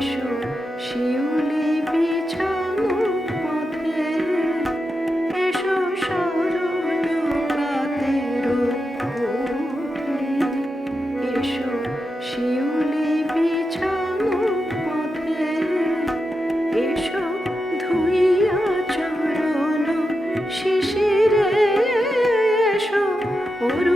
sure She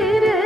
திரு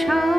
সা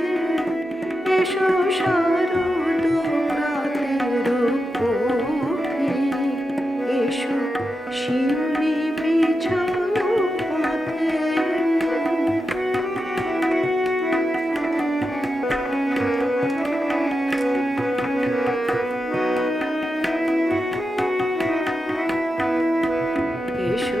এসো।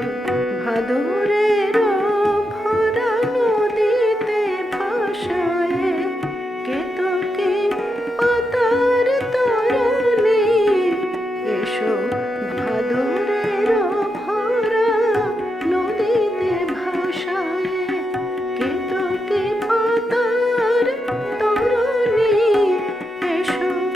ভাদুরের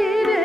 তীরে